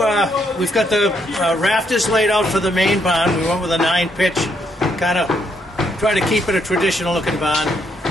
uh, we've got the uh, rafters laid out for the main barn. We went with a nine pitch, kind of try to keep it a traditional looking barn.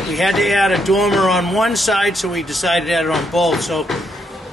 We had to add a dormer on one side, so we decided to add it on both. So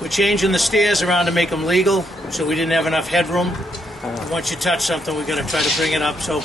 we're changing the stairs around to make them legal, so we didn't have enough headroom. Once you touch something, we're going to try to bring it up. So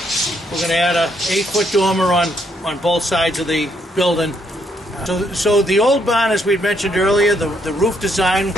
we're going to add a eight foot dormer on, on both sides of the building. So, so the old barn, as we'd mentioned earlier, the, the roof design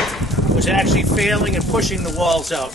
was actually failing and pushing the walls out.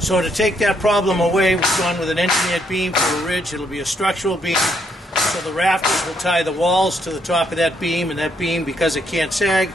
So to take that problem away, we've gone with an engineered beam for a ridge. It'll be a structural beam. So the rafters will tie the walls to the top of that beam, and that beam, because it can't sag,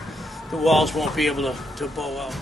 the walls won't be able to, to bow out.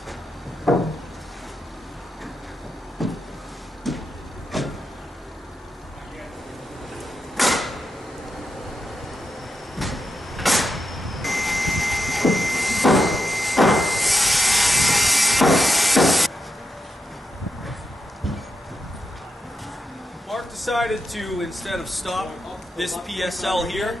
Mark decided to, instead of stop this PSL here,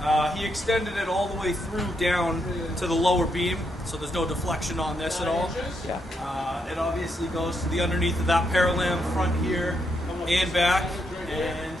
uh, he extended it all the way through down to the lower beam, so there's no deflection on this at all. Yeah. Uh, it obviously goes to the underneath of that Parallam front here and back, and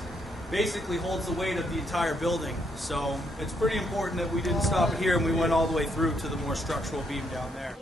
basically holds the weight of the entire building. So it's pretty important that we didn't stop it here and we went all the way through to the more structural beam down there.